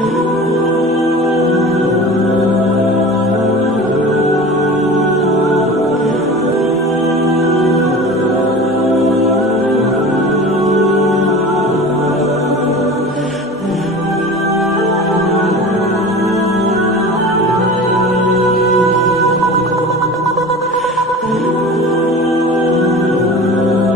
Ooh.